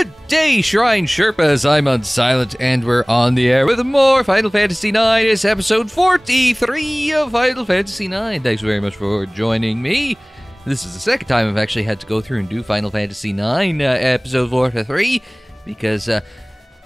Good day, Shrine Sherpas. I'm Unsilent, and we're on the air with more Final Fantasy IX. It's episode 43 of Final Fantasy IX. Thanks very much for joining me. This is the second time I've actually had to go through and do Final Fantasy IX uh, episode 43 because, uh,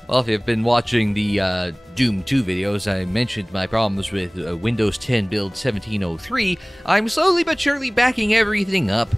well, if you've been watching the uh, Doom 2 videos, I mentioned my problems with uh, Windows 10 build 1703. I'm slowly but surely backing everything up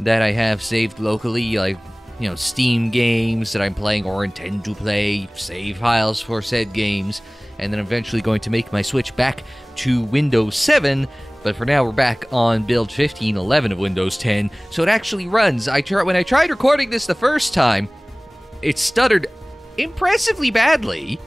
that I have saved locally, like you know, Steam games that I'm playing or intend to play, save files for said games, and then eventually going to make my switch back to Windows 7. But for now, we're back on build 1511 of Windows 10, so it actually runs. I try, when I tried recording this the first time, it stuttered impressively badly.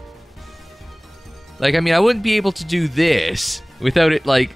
Like, I mean, I wouldn't be able to do this without it, like,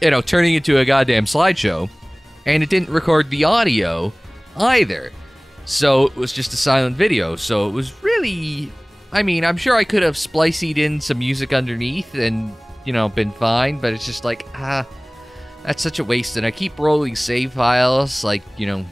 you know, turning into a goddamn slideshow. And it didn't record the audio either. So it was just a silent video. So it was really. I mean, I'm sure I could have spliced in some music underneath and, you know, been fine, but it's just like, ah, that's such a waste. And I keep rolling save files, like, you know,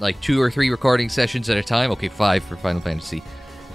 like two or three recording sessions at a time. Okay, five for Final Fantasy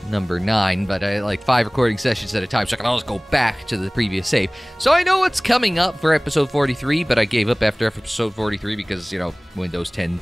number nine, but I like five recording sessions at a time, so I can always go back to the previous save. So I know what's coming up for episode 43, but I gave up after episode 43 because, you know, Windows 10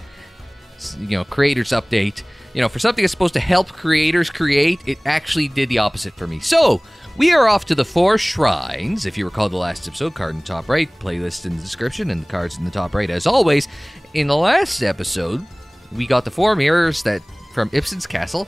you know creators update. You know for something that's supposed to help creators create it actually did the opposite for me. So we are off to the four shrines. If you recall the last episode card in the top right playlist in the description and the cards in the top right as always. In the last episode we got the four mirrors that from Ipsen's castle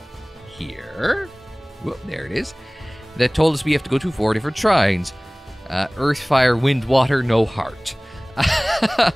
here. Whoop, there it is. That told us we have to go to four different shrines. Uh, earth fire wind water no heart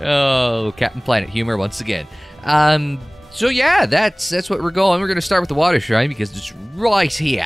Oh, Captain Planet humor once again. Um, so yeah, that's that's what we're going. We're gonna start with the water shrine because it's right here.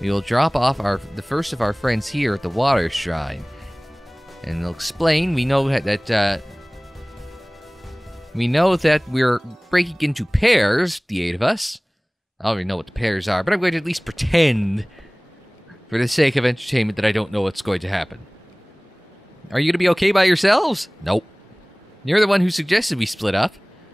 We'll drop off our the first of our friends here at the water shrine, and they'll explain. We know that, that uh, we know that we're breaking into pairs, the eight of us. I already know what the pairs are, but I'm going to at least pretend, for the sake of entertainment, that I don't know what's going to happen. Are you going to be okay by yourselves? Nope. You're the one who suggested we split up.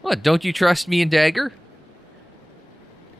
What, don't you trust me and Dagger?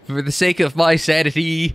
For the sake of my sanity,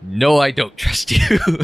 no, I don't trust you.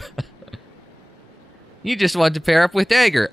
you just want to pair up with Dagger.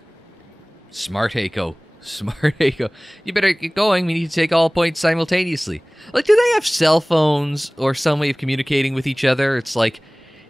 Smart Eiko. Smart Eiko. You better get going. We need to take all points simultaneously. Like, do they have cell phones or some way of communicating with each other? It's like,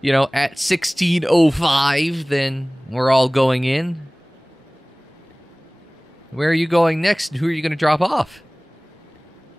you know, at 1605, then we're all going in. Where are you going next, and who are you going to drop off?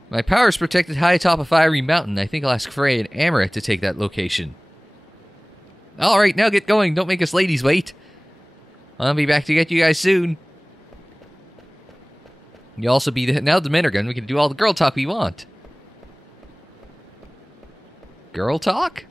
My power is protected high atop a fiery mountain. I think I'll ask Freya and Amarant to take that location. All right, now get going. Don't make us ladies wait. I'll be back to get you guys soon. You'll also be the, now the men are gone. We can do all the girl talk we want. Girl talk?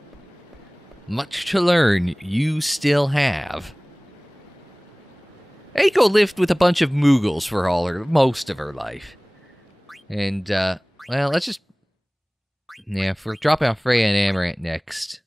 Much to learn, you still have. Eiko lived with a bunch of Moogles for all her, most of her life. And, uh, well, let's just, yeah, if we're dropping off Freya and Amarant next,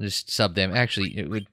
just sub them. Actually, it would,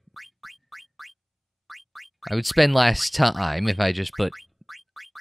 I would spend less time if I just put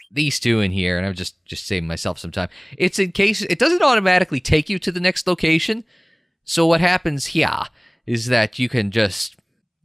these two in here, and I'm just, just saving myself some time. It's in case, it doesn't automatically take you to the next location, so what happens here is that you can just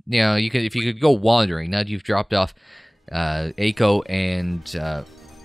you know you can if you could go wandering now that you've dropped off uh, Eiko and uh,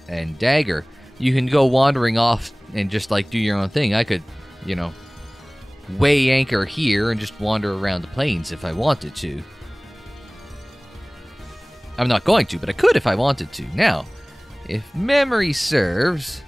and Dagger, you can go wandering off and just like do your own thing. I could, you know, weigh anchor here and just wander around the plains if I wanted to. I'm not going to, but I could if I wanted to. Now, if memory serves,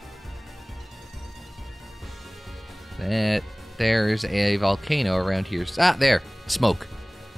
that there's a volcano around here. Ah, there. Smoke.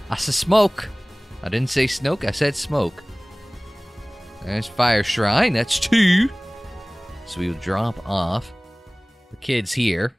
I said smoke. I didn't say smoke, I said smoke. There's Fire Shrine. That's two. So we'll drop off the kids here.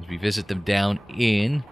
As we visit them down in.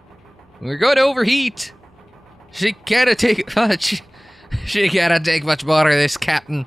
We're going to overheat. She can't take much. She can't take much more of this, Captain.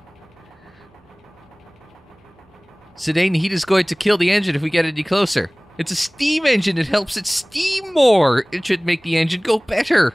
Sedaine heat is going to kill the engine if we get any closer. It's a steam engine. It helps it steam more. It should make the engine go better.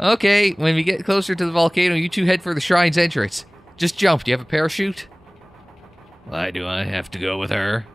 Okay, when we get closer to the volcano, you two head for the shrine's entrance. Just jump. Do you have a parachute? Why do I have to go with her?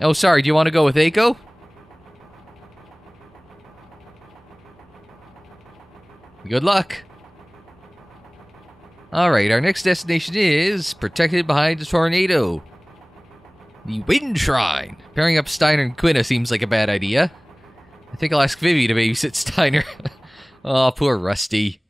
Oh, sorry. Do you want to go with Eiko? Good luck. Alright, our next destination is protected behind a tornado. The Wind Shrine. Pairing up Steiner and Quina seems like a bad idea. I think I'll ask Vivi to babysit Steiner. oh, poor Rusty.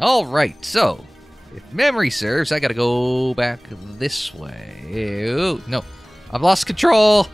Alright, so, if memory serves, I gotta go back this way. Ew, no, I've lost control.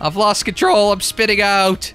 I've lost control. I'm spitting out.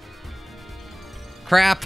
Crap.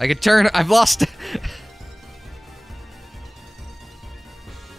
I could turn. I've lost.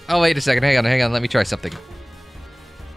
oh, wait a second. Hang on, hang on. Let me try something.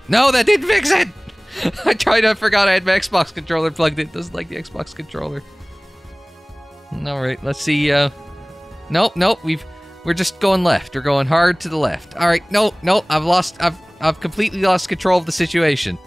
No, that didn't fix it. I tried. I forgot I had my Xbox controller plugged in. Doesn't like the Xbox controller. All right. Let's see. Uh, nope. Nope. We've. We're just going left. We're going hard to the left. All right. No. No. I've lost. I've. I've completely lost control of the situation.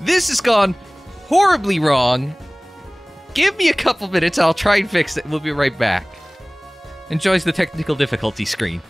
This has gone horribly wrong, Give me a couple minutes, I'll try and fix it. We'll be right back. Enjoys the technical difficulty screen.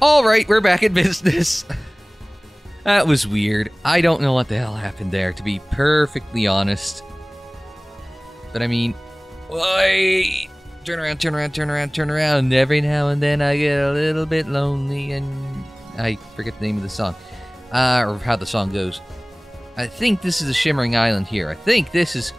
Alright, we're back in business. that was weird. I don't know what the hell happened there, to be perfectly honest. But I mean, wait turn around, turn around, turn around, turn around. Every now and then I get a little bit lonely, and I forget the name of the song, uh, or how the song goes. I think this is a Shimmering Island here. I think this is.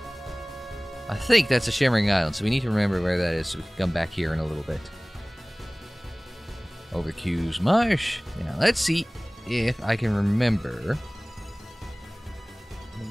I think that's a Shimmering Island, so we need to remember where that is so we can come back here in a little bit. Over Qu's Marsh. Now, let's see if I can remember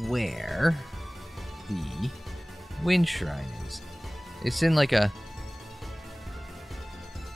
where the Wind Shrine is. It's in like a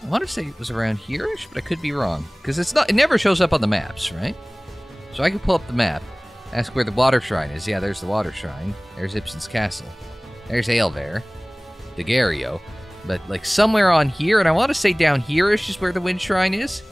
I want to say it was around here-ish, but I could be wrong. Because it's not it never shows up on the maps, right? So I can pull up the map, ask where the water shrine is. Yeah, there's the water shrine. There's Ipsen's castle. There's Aelvair. Daguerreo. But like somewhere on here, and I want to say down here-ish is where the wind shrine is.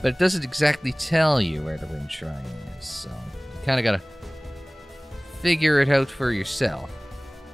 But it doesn't exactly tell you where the wind shrine is, so you kinda gotta figure it out for yourself.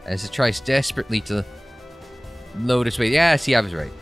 As it tries desperately to Lotus Way. Yeah, see, I was right.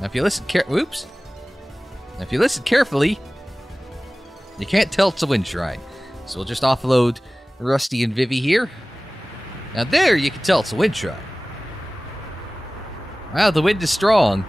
Now, if you listen care- Whoops. Now, if you listen carefully, you can't tell it's a wind shrine. So we'll just offload Rusty and Vivi here. Now there, you can tell it's a wind shrine. Wow, the wind is strong.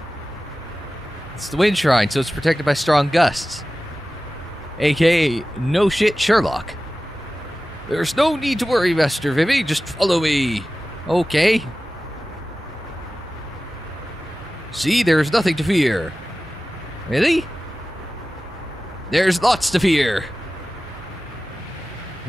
It's the wind shrine, so it's protected by strong gusts. AKA, no shit Sherlock. There's no need to worry, Master Vivi. Just follow me. Okay. See, there's nothing to fear. Really? There's lots to fear.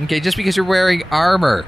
Okay, just because you're wearing armor.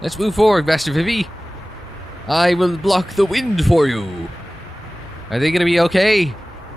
Let's move forward, Master Vivi. I will block the wind for you. Are they gonna be okay?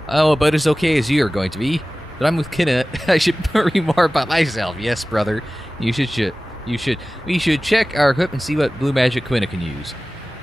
Oh, about as okay as you're going to be. But I'm with Quina. I should worry more about myself. Yes, brother. You should should. You should. We should check our equipment and see what blue magic Quina can use.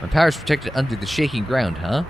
My power's protected under the shaking ground, huh?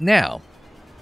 Now,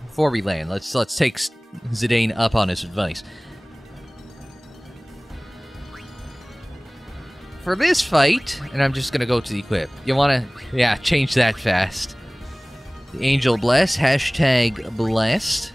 before we land, let's let's take Zidane up on his advice. For this fight, and I'm just gonna go to the equip. You wanna, yeah, change that fast. The Angel Bless, hashtag blessed.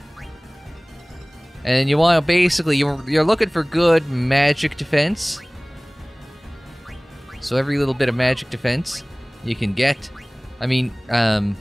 And you want to basically, you're, you're looking for good magic defense. So every little bit of magic defense you can get. I mean, um,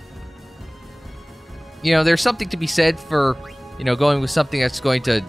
you know, there's something to be said for, you know, going with something that's going to,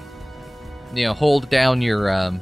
you know, hold down your, um,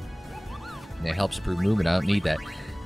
it helps improve movement. I don't need that.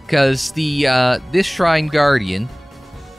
Because the, uh, this Shrine Guardian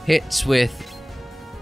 hits with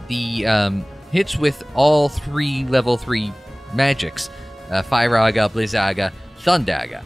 the, um, hits with all three level three magics uh, Firaga, Blizzaga, Thundaga.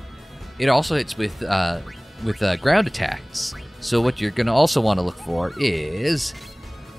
It also hits with uh, with uh, ground attacks. So what you're going to also want to look for is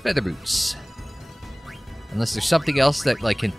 Feather Boots. Unless there's something else that like can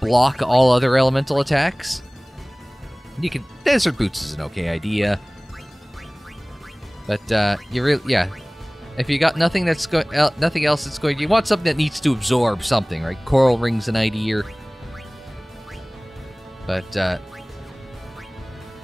block all other elemental attacks. You can Desert Boots is an okay idea. But uh, you really yeah. if you got nothing that's going, nothing else that's going, you want something that needs to absorb something, right? Coral rings an idea, but uh,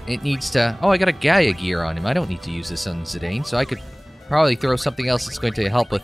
it needs to. Oh, I got a Gaia gear on him. I don't need to use this on Zidane, so I could probably throw something else that's going to help with.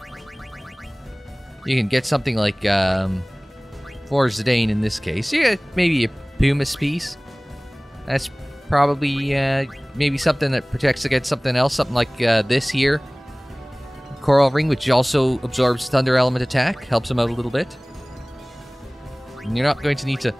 You can get something like um, for Zidane in this case. Yeah, maybe a Pumice piece. That's probably uh, maybe something that protects against something else, something like uh, this here. Coral Ring, which also absorbs Thunder Element attack, helps him out a little bit. And you're not going to need to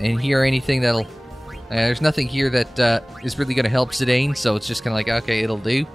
and hear anything that'll... Uh, there's nothing here that uh, is really going to help Zidane, so it's just kind of like, okay, it'll do.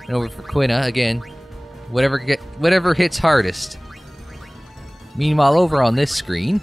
And over for Quina, again, whatever get whatever hits hardest. Meanwhile, over on this screen,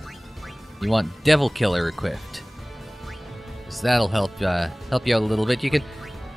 you want Devil Killer equipped. So that'll help uh, help you out a little bit. You can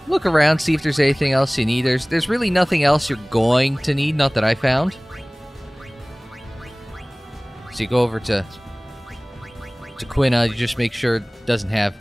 look around, see if there's anything else you need. There's there's really nothing else you're going to need, not that I found. So you go over to to Quina, uh, you just make sure it doesn't have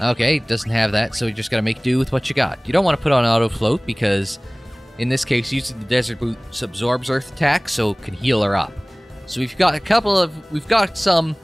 Okay, it doesn't have that, so you just gotta make do with what you got. You don't want to put on auto float because in this case using the desert boots absorbs earth attack, so can heal her up. So we've got a couple of we've got some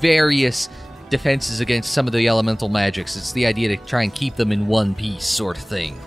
various defenses against some of the elemental magics. It's the idea to try and keep them in one piece sort of thing.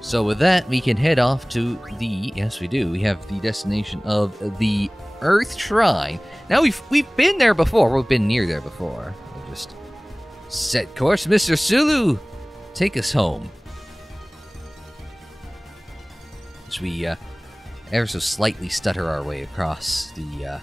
So with that, we can head off to the yes, we do. We have the destination of the Earth Shrine. Now we've we've been there before. We've been near there before. We'll just set course, Mr. Sulu. Take us home. As we uh, ever so slightly stutter our way across the uh,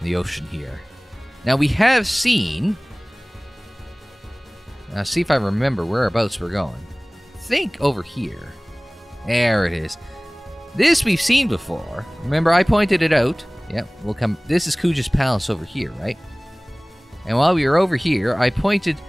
the ocean here. Now we have seen. Now see if I remember whereabouts we're going. Think over here. There it is. This we've seen before. Remember I pointed it out. Yep, we'll come. This is Kuja's palace over here, right? And while we were over here, I pointed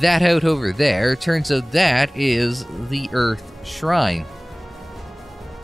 that out over there. Turns out that is the Earth Shrine.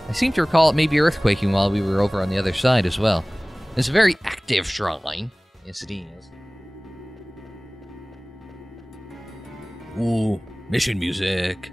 I seem to recall it maybe earthquaking while we were over on the other side as well. It's a very active shrine. Yes, it is. Ooh, mission music.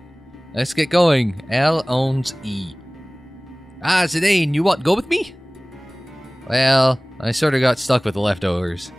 Let's get going. L owns E. Ah, Zidane, you want go with me? Well, I sort of got stuck with the leftovers.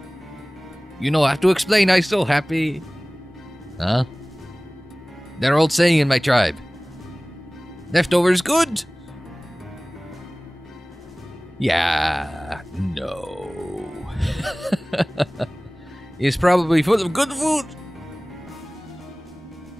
You know, I have to explain I'm so happy. Huh? That old saying in my tribe. Leftovers good. Yeah, no. it's probably full of good food.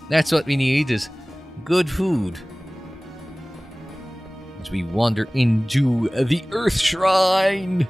That's what we need is good food. We wander into the Earth Shrine.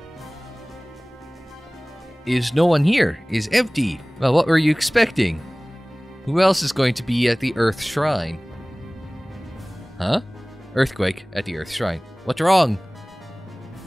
Is no one here? Is empty. Well, what were you expecting? Who else is going to be at the Earth Shrine? Huh? Earthquake at the Earth Shrine. What's wrong?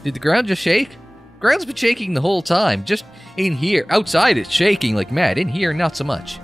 Did the ground just shake? Ground's been shaking the whole time. Just in here. Outside it's shaking like mad. In here, not so much.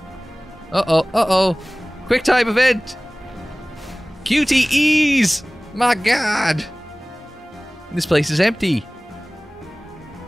Uh-oh, uh-oh. Quick time event! QTEs! My god! This place is empty.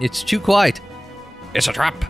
It's too quiet. It's a trap.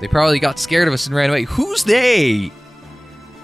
They probably got scared of us and ran away. Who's they?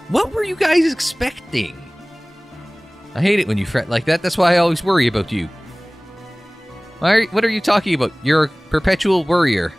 What were you guys expecting? I hate it when you fret like that. That's why I always worry about you. Why? What are you talking about? You're a perpetual worrier.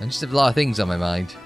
I just have a lot of things on my mind.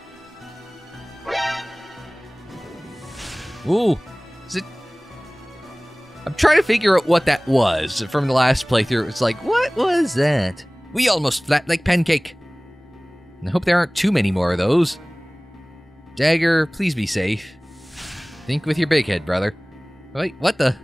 Ooh? I'm trying to figure out what that was from the last playthrough. It's like, what was that? We almost flat like pancake. I hope there aren't too many more of those. Dagger, please be safe. Think with your big head, brother. Wait, what the?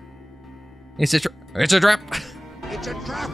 It's a it's a trap. It's a trap.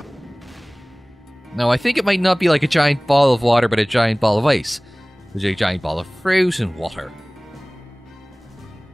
No, I think it might not be like a giant ball of water, but a giant ball of ice. There's a giant ball of frozen water.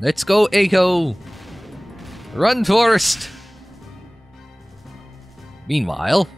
Let's go, Eiko! Run, Forest! Meanwhile,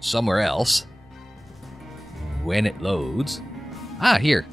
somewhere else, when it loads. Ah, here.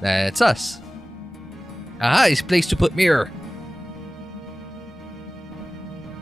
That's us. Ah, it's place to put mirror.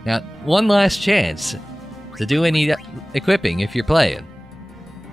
Now, one last chance to do any equipping if you're playing.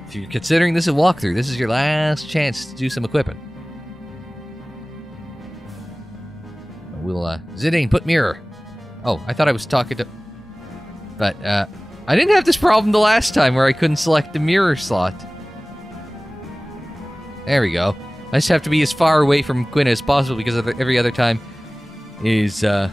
If you're considering this a walkthrough, this is your last chance to do some equipping. We'll, uh, Zidane, put mirror. Oh, I thought I was talking to... But, uh, I didn't have this problem the last time where I couldn't select the mirror slot. There we go. I just have to be as far away from Quina as possible because every other time is, uh,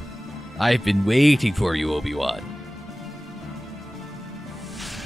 I've been waiting for you, Obi-Wan.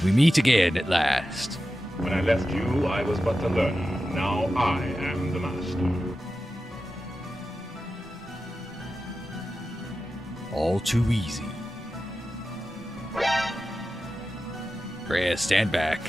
We meet again at last. When I left you, I was but the learner. Now I am the master. All too easy. Freya, stand back.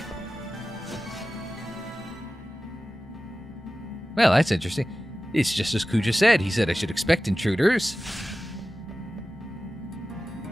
Well, that's interesting. It's just as Kuja said. He said I should expect intruders.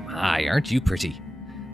My, aren't you pretty?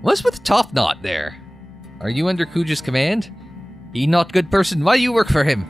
What's with Top Knot there? Are you under Kuja's command? He not good person. Why you work for him?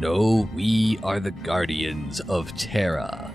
No, we are the Guardians of Terra.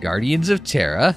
Guardians of Terra?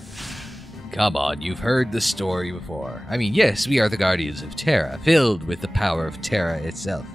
Come on, you've heard the story before. I mean, yes, we are the Guardians of Terra, filled with the power of Terra itself.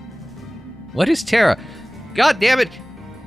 What is Terra? God damn it!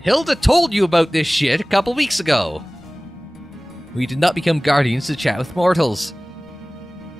Hilda told you about this shit a couple weeks ago. We did not become guardians to chat with mortals.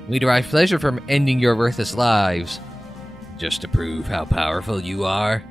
We derive pleasure from ending your worthless lives. Just to prove how powerful you are.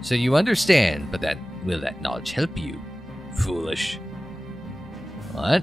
So you understand, but that will that knowledge help you? Foolish. What?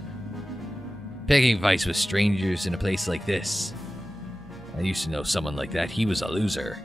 Picking fights with strangers in a place like this. I used to know someone like that. He was a loser.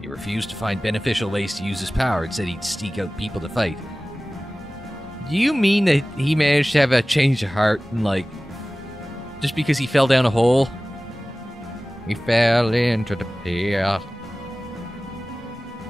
He refused to find beneficial ways to use his power and said he'd seek out people to fight. Do you mean that he managed to have a change of heart and, like, just because he fell down a hole? He fell into the pit.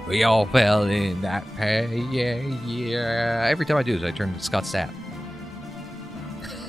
We all fell in that pit. Yeah, yeah. Every time I do this, I turn to Scott Stapp.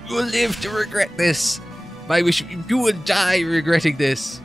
you will live to regret this. I wish you would die regretting this.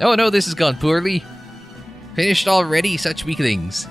Oh no, this has gone poorly. Finished already, such weaklings.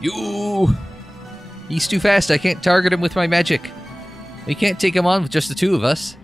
You! He's too fast, I can't target him with my magic. We can't take him on with just the two of us.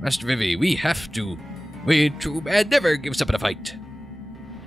Master Vivi, we have to. We true man never gives up in a fight.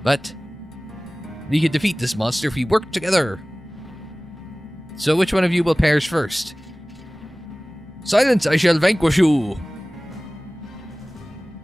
But we can defeat this monster if we work together. So which one of you will perish first? Silence, I shall vanquish you.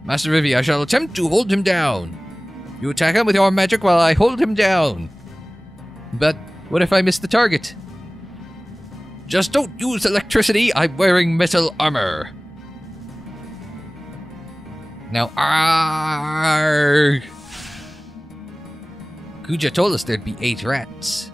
Master Vivi, I shall attempt to hold him down. You attack him with your magic while I hold him down. But what if I miss the target? Just don't use electricity, I'm wearing metal armor. Now, arg! Kuja told us there'd be eight rats.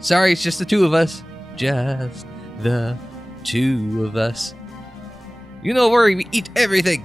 Sorry, it's just the two of us. Just the two of us. You know, worry, we eat everything.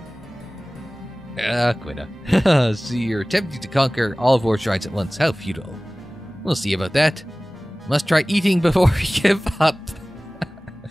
Ah, Quina. See, you're attempting to conquer all of our shrines at once. How futile. We'll see about that. Must try eating before we give up.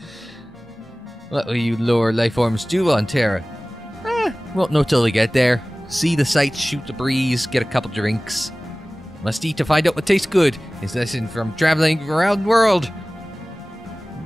what will you lower life forms do on Terra? Eh, won't know till we get there. See the sights, shoot the breeze, get a couple drinks. Must eat to find out what tastes good. Is lesson from traveling around the world.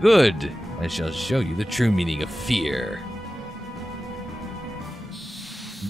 Good. I shall show you the true meaning of fear.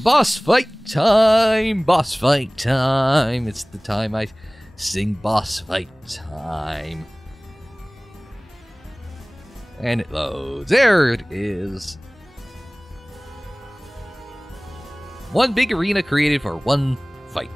Boss fight time! Boss fight time! It's the time I sing boss fight time. And it loads. There it is. One big arena created for one fight.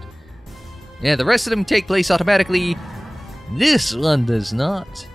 Yeah, the rest of them take place automatically. This one does not.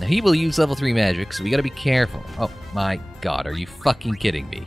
Now he will use level 3 magic, so we gotta be careful. Oh my god, are you fucking kidding me?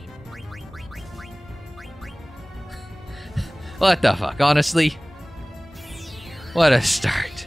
what the fuck, honestly? What a start.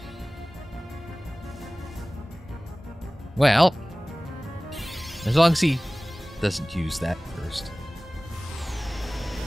Well, as long as he doesn't use that first.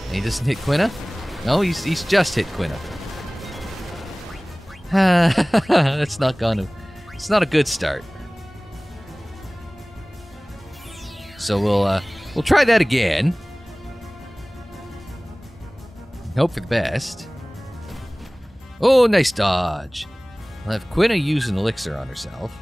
And he doesn't hit Quina? No, he's, he's just hit Quina. That's not gonna... It's not a good start. So we'll, uh, we'll try that again. Hope for the best. Oh, nice dodge. I'll have Quina use an elixir on herself.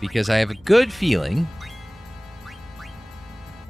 Because I have a good feeling...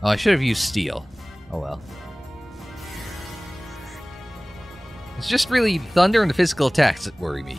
Oh, I should have used steel. Oh well. It's just really thunder and the physical attacks that worry me.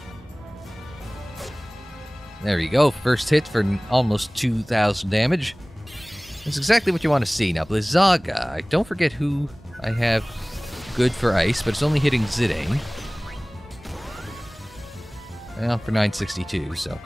There you go. First hit for almost 2,000 damage. That's exactly what you want to see. Now, Blizzaga. I don't forget who I have good for ice, but it's only hitting Zidane. Well, for 962, so.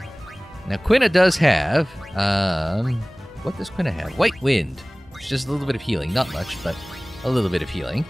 Now, Quina does have, um, what does Quina have? White Wind. It's just a little bit of healing. Not much, but a little bit of healing.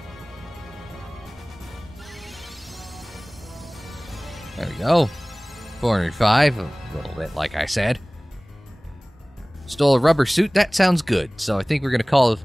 There we go. 405, a little bit like I said. Stole a rubber suit, that sounds good. So I think we're going to call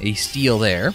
a steal there.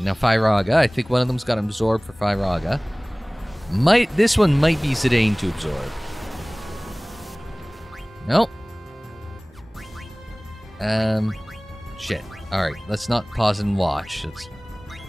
Now Firaga, I think one of them's got absorb for Firaga. Might This one might be Zidane to absorb. Nope. Um, shit. Alright, let's not pause and watch. Let's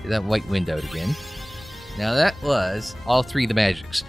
get that white wind out again. Now that was all three of the magics.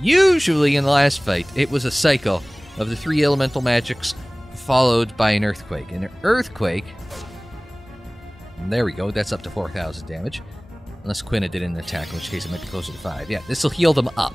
Usually in the last fight, it was a cycle of the three elemental magics followed by an earthquake. An earthquake. There we go. That's up to 4,000 damage. Unless Quina did an attack, in which case it might be closer to 5. Yeah, this will heal them up.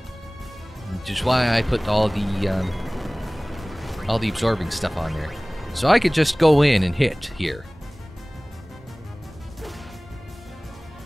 Which is why I put all the, um, all the absorbing stuff on there. So I could just go in and hit here.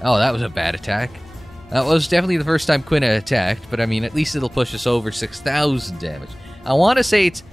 Oh, that was a bad attack. That was definitely the first time Quina attacked, but I mean, at least it'll push us over 6,000 damage. I want to say it's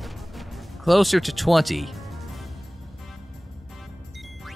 closer to 20.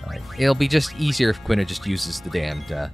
Right. It'll be just easier if Quina just uses the damned uh,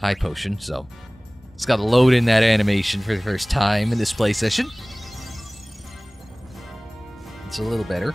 high potion, so it's got to load in that animation for the first time in this play session. It's a little better.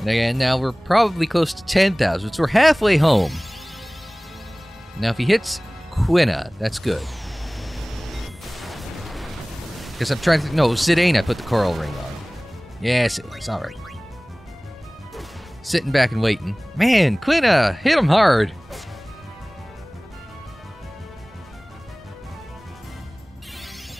And again, now we're probably close to 10,000, so we're halfway home. Now, if he hits Quina, that's good. Because I'm trying to... think. No, Zidane I put the coral ring on. Yes, it was. Alright. Sitting back and waiting. Man, Quina! Hit him hard!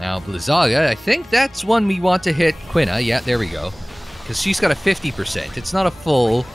Now, Blizzaga, I think that's one we want to hit Quina. Yeah, there we go. Because she's got a 50%. It's not a full...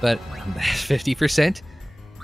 But 50%?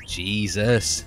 Jesus.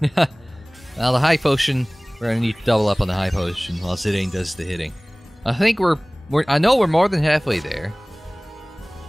well, the high potion, we're gonna need to double up on the high potion while Zidane does the hitting. I think we're, we're I know we're more than halfway there.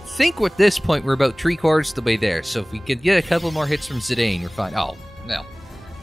I think at this point we're about three quarters the way there, so if we could get a couple more hits from Zidane, we're fine. Oh, no.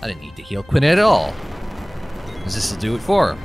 I didn't need to heal Quina at all. This will do it for him.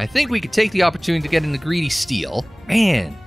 I think we could take the opportunity to get in the greedy steal. Man,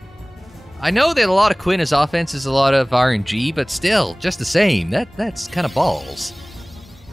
I know that a lot of Quina's offense is a lot of RNG, but still, just the same, that that's kind of balls.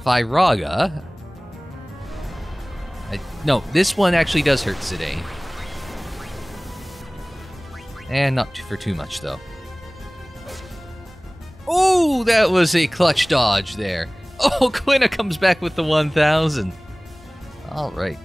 Firaga. I, no, this one actually does hurt Zidane. And not for too much, though. Oh, that was a clutch dodge there. Oh, Quina comes back with the 1,000. All right.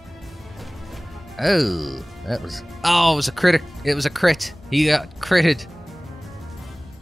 Oh, that was. Oh, it was a crit. It was a crit. He got critted.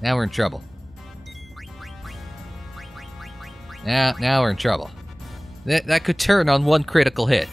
Now we're in trouble. Now, now we're in trouble. That that could turn on one critical hit.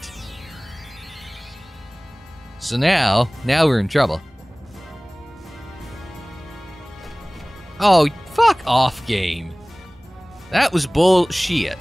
So now, now we're in trouble. Oh, fuck off, game. That was bullshit.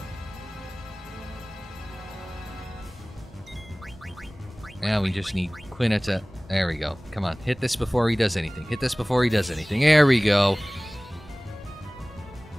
Now we just need Quina to... There we go. Come on, hit this before he does anything. Hit this before he does anything. There we go.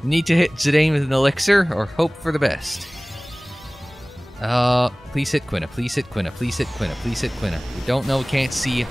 Need to hit Zidane with an elixir or hope for the best. Uh, please hit Quina. Please hit Quina. Please hit Quina. Please hit Quina. We don't know. We can't see.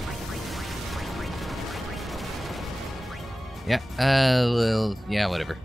Yeah. Uh. Yeah. Whatever.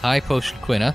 High potion Quina.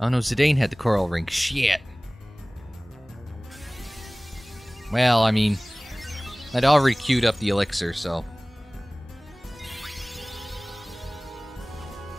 Oh no, Zidane had the coral ring. Shit. Well, I mean, I'd already queued up the elixir, so.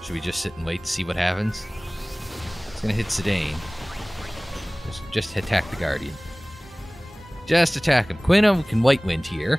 Should we just sit and wait to see what happens? It's gonna hit Zidane. Just, just attack the Guardian. Just attack him. Quina can White Wind here.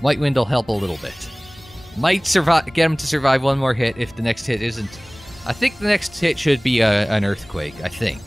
White Wind will help a little bit. Might survive, get him to survive one more hit if the next hit isn't. I think the next hit should be a, an earthquake. I think,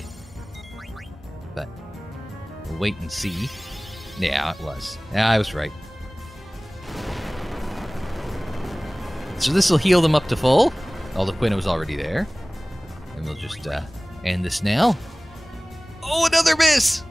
but We'll wait and see. Yeah, it was. Yeah, I was right. So this will heal them up to full. Although Quina was already there. And we'll just uh, end this now. Oh, another miss!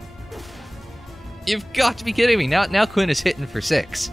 You've got to be kidding me. Now, now Quina is hitting for six.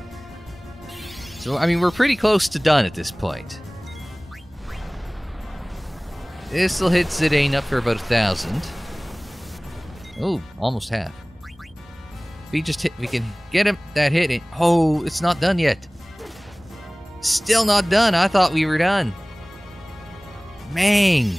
So, I mean, we're pretty close to done at this point. This'll hit Zidane up for about a thousand. Oh, almost half. We just hit, we can get him that hit. In. Oh, it's not done yet. Still not done. I thought we were done. Mang.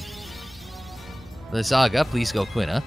Lysaga, please go Quina.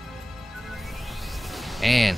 And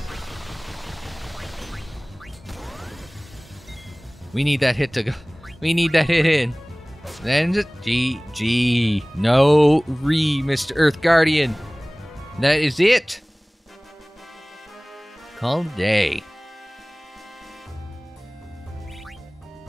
we need that hit to go. We need that hit in. Then just G G. No re, Mr. Earth Guardian. That is it. Call day.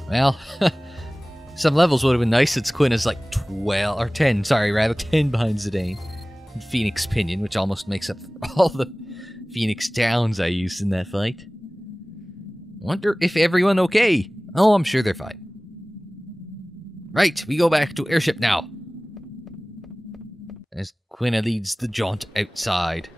Well, some levels would have been nice since Quina is like 12, or 10, sorry, rather 10 behind Zidane. Phoenix Pinion, which almost makes up all the Phoenix Downs I used in that fight. Wonder if everyone okay? Oh, I'm sure they're fine. Right, we go back to airship now. As Quina leads the jaunt outside.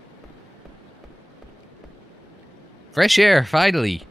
Fresh air, finally.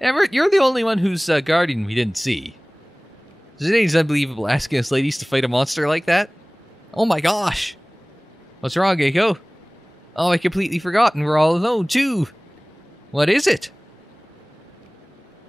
Everett, you're the only one whose uh, guardian we didn't see. Is Zidane's unbelievable asking us ladies to fight a monster like that. Oh my gosh. What's wrong, Geiko? Oh, I completely forgotten we're all alone, too. What is it?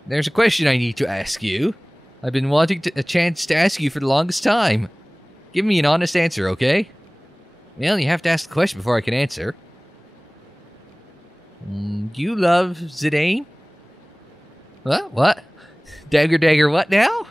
There's a question I need to ask you. I've been wanting to, a chance to ask you for the longest time. Give me an honest answer, okay? Well, you have to ask the question before I can answer. Mm, do you love Zidane? What? What? Dagger, dagger, what now?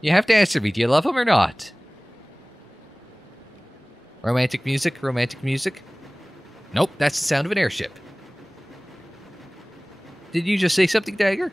You have to answer me. Do you love him or not? Romantic music, romantic music. Nope, that's the sound of an airship. Did you just say something, Dagger?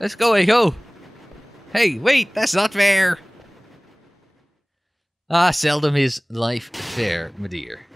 Let's go, Eiko. Hey, wait, that's not fair. Ah, seldom is life fair, my dear.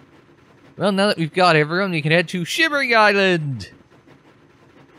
Well, now that we've got everyone, we can head to Shimmering Island.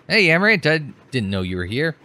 Hey, Amarant, I didn't know you were here.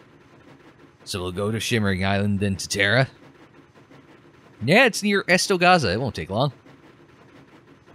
So we'll go to Shimmering Island, then to Terra. Yeah, it's near Esto Gaza. It won't take long.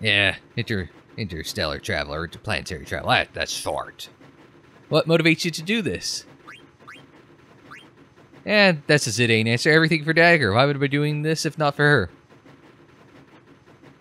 Yeah, inter interstellar travel or interplanetary travel. That, that's fart. What motivates you to do this? And that's a Zidane answer. Everything for Dagger. Why would I be doing this if not for her?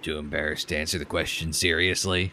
Too embarrassed to answer the question seriously.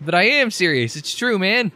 But I am serious. It's true, man.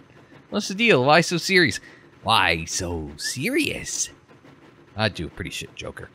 What's the deal? Why so serious? Why so serious? I'd do a pretty shit Joker.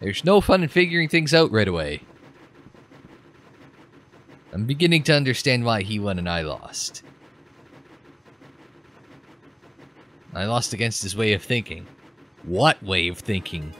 There's no fun in figuring things out right away. I'm beginning to understand why he won and I lost. I lost against his way of thinking. What way of thinking?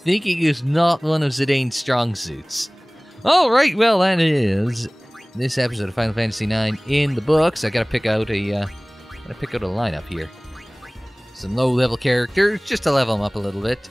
Thinking is not one of Zidane's strong suits. Alright, well that is this episode of Final Fantasy IX in the books. I gotta pick out a uh, gotta pick out a lineup here. Some low level characters, just to level them up a little bit.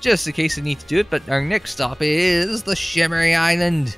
Just in case I need to do it, but our next stop is the Shimmery Island.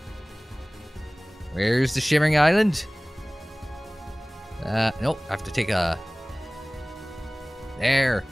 Where's the Shimmering Island? Uh, nope, I have to take a... There.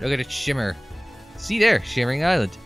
Look at it shimmer. See there, Shimmering Island.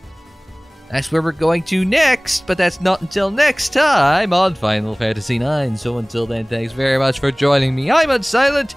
That's where we're going to next, but that's not until next time on Final Fantasy IX. So until then, thanks very much for joining me. I'm Unsilent.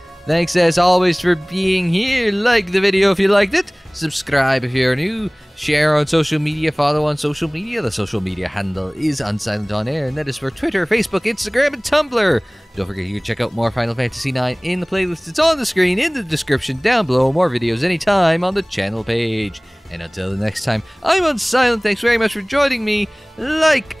Thanks as always for being here. Like the video if you liked it. Subscribe if you're new. Share on social media. Follow on social media. The social media handle is Unsilent On Air, and that is for Twitter, Facebook, Instagram, and Tumblr. Don't forget you can check out more Final Fantasy IX in the playlist. It's on the screen in the description down below. More videos anytime on the channel page. And until the next time, I'm Unsilent. Thanks very much for joining me. Like,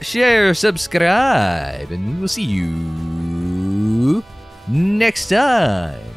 share, subscribe, and we will see you next time.